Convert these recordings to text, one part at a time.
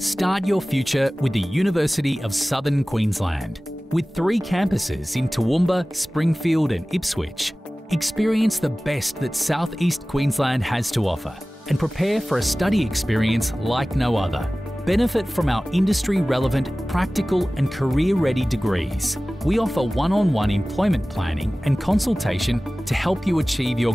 Start your future with the University of Southern Queensland. With three campuses in Toowoomba, Springfield, and Ipswich, experience the best that Southeast Queensland has to offer and prepare for a study experience like no other. Benefit from our industry relevant, practical, and career ready degrees. We offer one on one employment planning and consultation to help you achieve your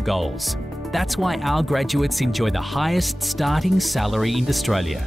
goals. That's why our graduates enjoy the highest starting salary in Australia.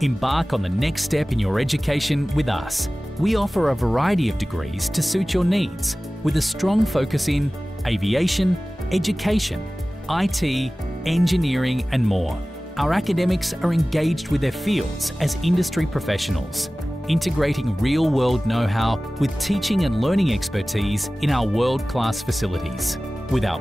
Embark on the next step in your education with us. We offer a variety of degrees to suit your needs, with a strong focus in aviation, education, IT, engineering, and more. Our academics are engaged with their fields as industry professionals, integrating real world know how with teaching and learning expertise in our world class facilities. With our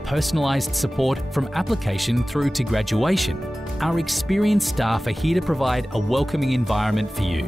personalised support from application through to graduation, our experienced staff are here to provide a welcoming environment for you.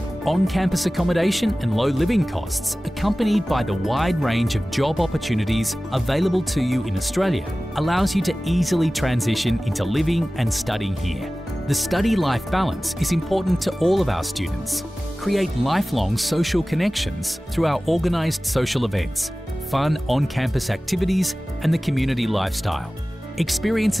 On campus accommodation and low living costs, accompanied by the wide range of job opportunities available to you in Australia, allows you to easily transition into living and studying here. The study life balance is important to all of our students. Create lifelong social connections through our organised social events, fun on campus activities, and the community lifestyle. Experience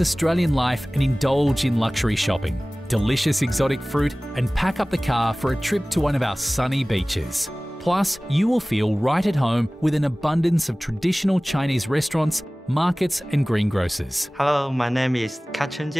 Australian life and indulge in luxury shopping, delicious exotic fruit, and pack up the car for a trip to one of our sunny beaches. Plus, you will feel right at home with an abundance of traditional Chinese restaurants, markets, and greengrocers. Hello, my name is Ka Chen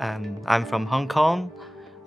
and I'm from Hong Kong,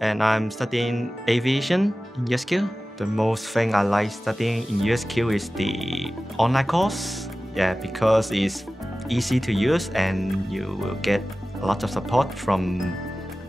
and I'm studying aviation in USQ. The most thing I like studying in USQ is the online course. Yeah, because it's easy to use and you will get a lot of support from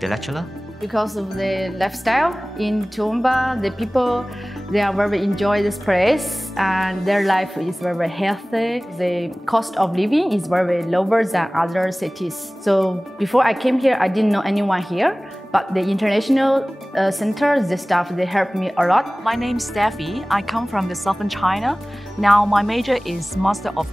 the lecturer. Because of the lifestyle in Toowoomba, the people they are very enjoy this place and their life is very healthy. The cost of living is very lower than other cities. So before I came here, I didn't know anyone here, but the international uh, center, the staff, they helped me a lot. My name is Steffi. I come from the southern China. Now my major is Master of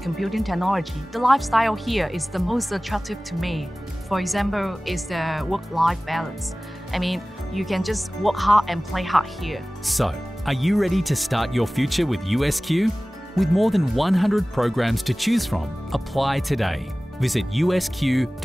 Computing Technology. The lifestyle here is the most attractive to me. For example, is the work-life balance. I mean, you can just work hard and play hard here. So, are you ready to start your future with USQ? With more than 100 programs to choose from, apply today. Visit usq.edu.au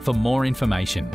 for more information.